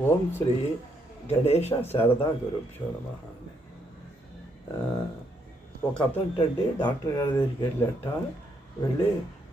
ఓం శ్రీ గణేష శారదా గురుభ్యో నమ అని. ఒక అతంటండి డాక్టర్ గారి దగ్గరికి వెళ్ళట వెళ్ళి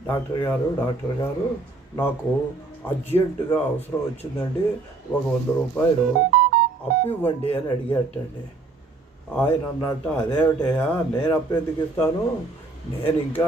డాక్టర్ గారు డాక్టర్ గారు నాకు అర్జెంటుగా అవసరం వచ్చిందండి ఒక వంద రూపాయలు అప్పు ఇవ్వండి అని అడిగేటండి ఆయన అన్నట్ట అదేమిటయ్యా నేను అప్పు ఎందుకు ఇస్తాను? నేను ఇంకా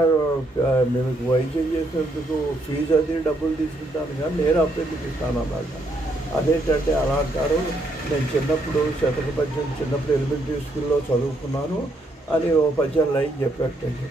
మీకు వైద్యం చేసేందుకు ఫీజు అది డబ్బులు తీసుకుంటాను కానీ నేను అప్పు ఎందుకు ఇస్తాను? అన్నట్టు అదేంటంటే అలా అంటారు. నేను చిన్నప్పుడు శతక పద్యం చిన్నప్పుడు ఎలిమెంటరీ స్కూల్లో చదువుకున్నాను. అని ఓ పద్యం లైన్ చెప్పేటండి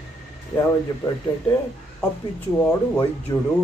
ఏమని చెప్పేటంటే అప్పిచ్చువాడు వైద్యుడు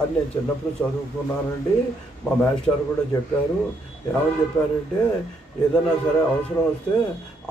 అని నేను చిన్నప్పుడు చదువుకున్నానండి. మా మాస్టర్ కూడా చెప్పారు. ఏమని చెప్పారంటే ఏదైనా సరే అవసరం వస్తే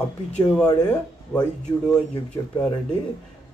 అప్పిచ్చేవాడే వైద్యుడు అని చెప్పి చెప్పారండి.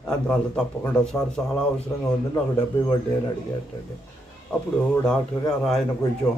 అందువల్ల తప్పకుండా సార్ చాలా అవసరంగా ఉంది నాకు డబ్బు ఇవ్వండి అని అడిగాటండి అప్పుడు డాక్టర్ గారు ఆయన కొంచెం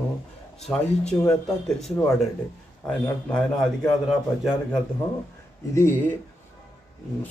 సాహిత్యవేత్త తెలిసిన వాడండి. ఆయన ఆయన అది కాదురా పద్యానికి అర్థం ఇది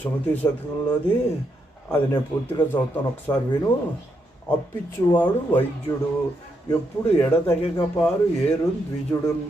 సుమతి శతకంలోది. అది నేను పూర్తిగా చదువుతాను. ఒకసారి విను. అప్పిచ్చువాడు వైద్యుడు. ఎప్పుడు ఎడతెగక పారు ఏరు ద్విజుడు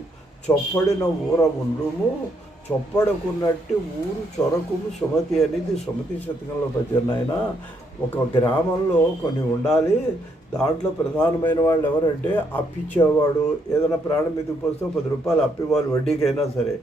చొప్పడిన ఊర ఉండుము. చొప్పడకున్నట్టు ఊరు చొరకుము సుమతి అనేది సుమతి శతకంలో పద్యం ఆయన ఒక గ్రామంలో కొన్ని ఉండాలి. దాంట్లో ప్రధానమైన వాళ్ళు ఎవరంటే అప్పిచ్చేవాడు. ఏదైనా ప్రాణం మీదకి పోస్తే పది రూపాయలు అప్పివ్వాలి వడ్డీకైనా సరే.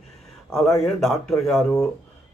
అలాగే డాక్టర్ గారు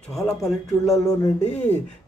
చాలా పల్లెటూళ్ళల్లోనండి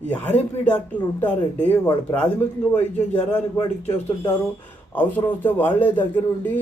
ఈ ఆర్ఎంపీ డాక్టర్లు ఉంటారండి. వాళ్ళు ప్రాథమికంగా వైద్యం జ్వరానికి వాడికి చేస్తుంటారు. అవసరం వస్తే వాళ్ళే దగ్గర ఉండి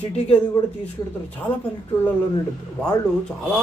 సిటీకి అది కూడా తీసుకెడతారు. చాలా పల్లెటూళ్ళలోనండి వాళ్ళు చాలా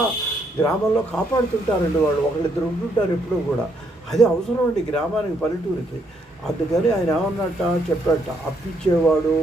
గ్రామాల్లో కాపాడుతుంటారండి వాళ్ళు. ఒకళ్ళిద్దరు ఉంటుంటారు ఎప్పుడూ కూడా. అది అవసరం అండి గ్రామానికి పల్లెటూరికి. అందుకని ఆయన ఏమన్నట్ట చెప్పాట అప్పిచ్చేవాడు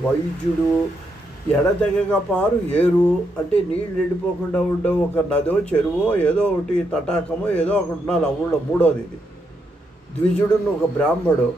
వైద్యుడు ఎడతెగక పారు ఏరు. అంటే నీళ్ళు ఎండిపోకుండా ఉండే ఒక నదో చెరువో ఏదో ఒకటి తటాకమో ఏదో ఒకటి ఉండాలి ఊళ్ళో మూడోది ఇది. ద్విజుడును ఒక బ్రాహ్మడు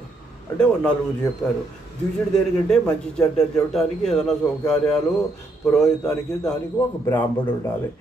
అంటే నలుగురు చెప్పారు. ద్విజుడు దేనికంటే మంచి చెడ్డ చెప్పడానికి ఏదైనా సౌకర్యాలు పురోహితానికి దానికి ఒక బ్రాహ్మడు ఉండాలి.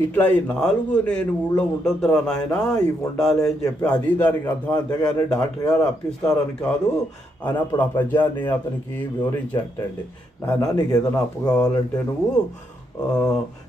ఇట్లా ఈ నాలుగు నేను ఊళ్ళో ఉండొద్దురా నాయన ఇవి ఉండాలి అని చెప్పి అది దానికి అర్థం. అంతేగాని డాక్టర్ గారు అప్పిస్తారని కాదు. అని అప్పుడు ఆ పద్యాన్ని అతనికి వివరించాటండి. నాయన నీకు ఏదైనా అప్పు కావాలంటే నువ్వు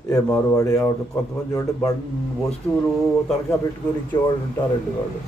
ఏ మారువాడి కొంతమంది చూడండి బండ్ వస్తువులు తనఖా పెట్టుకొని ఇచ్చేవాళ్ళు ఉంటారండి వాళ్ళు.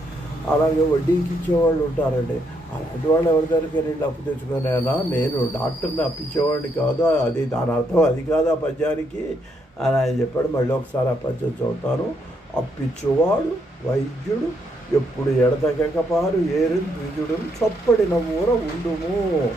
అలాగే వడ్డీకి ఇచ్చేవాళ్ళు ఉంటారండి. అలాంటి వాళ్ళు ఎవరి దగ్గరికి వెళ్ళి అప్పు తెచ్చుకునేనా నేను డాక్టర్ని అప్పించేవాడిని కాదు. అది దాని అర్థం అది కాదు ఆ పద్యానికి అని ఆయన చెప్పాడు. మళ్ళీ ఒకసారి ఆ పద్యం చదువుతాను. అప్పించువాడు వైద్యుడు ఎప్పుడు ఎడతెగక పారు ఏరు ద్విజుడు చొప్పడిన ఊర ఉండుము.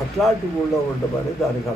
అట్లాంటి ఊళ్ళో ఉండమని దానికి అర్థం.